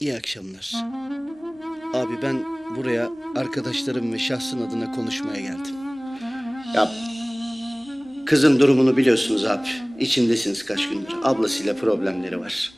İyi akşamlar. Abi ben buraya arkadaşlarım ve şahsın adına konuşmaya geldim. Ya kızın durumunu biliyorsunuz abi. İçindesiniz kaç gündür. Ablasıyla problemleri var.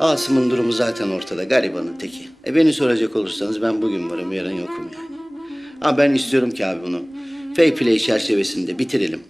Asım'ın durumu zaten ortada. Garibanın teki. E beni soracak olursanız ben bugün varım yarın yokum yani. Ama ben istiyorum ki abi bunu fair play çerçevesinde bitirelim.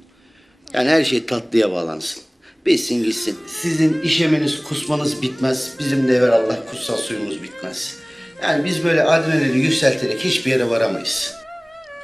Yani her şey tatlıya bağlansın. Bitsin gitsin. Sizin işemeniz, kusmanız bitmez. Bizim de Allah kutsal suyumuz bitmez. Yani biz böyle adrenalini yükselterek hiçbir yere varamayız.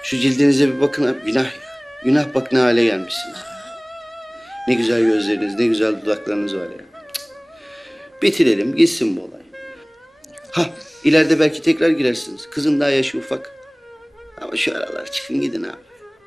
Şu cildinize bir bakın abi. Günah. Günah bak ne hale gelmişsiniz. Ne güzel gözleriniz, ne güzel dudaklarınız var ya. Bitirelim, gitsin bu olay. Ha, ileride belki tekrar girersiniz. Kızın daha yaşı ufak. Ama şu aralar çıkın gidin abi.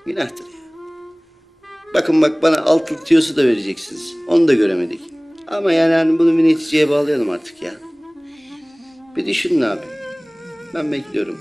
Günahtır ya. Bakın bak bana altın tiyosu da vereceksiniz. Onu da göremedik. Ama yani hani bunu bir neticeye bağlayalım artık ya. Bir düşünün abi. Ben bekliyorum.